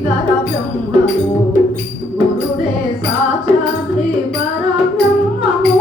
శ్రీకర బ్రహ్మము. గురుడే సాక్షాత్ శ్రీ పర బ్రహ్మము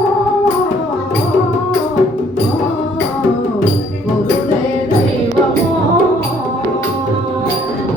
గురుడే దైవము.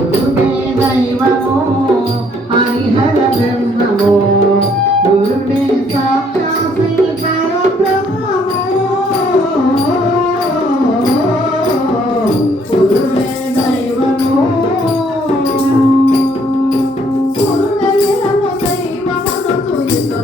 గురుడే దైవము హరిహర బ్రహ్మము.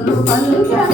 有个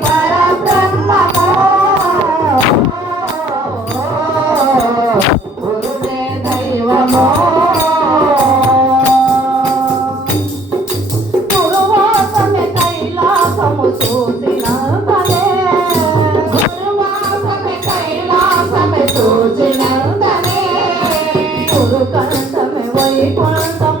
Why you want to stop?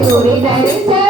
గురి ధరించే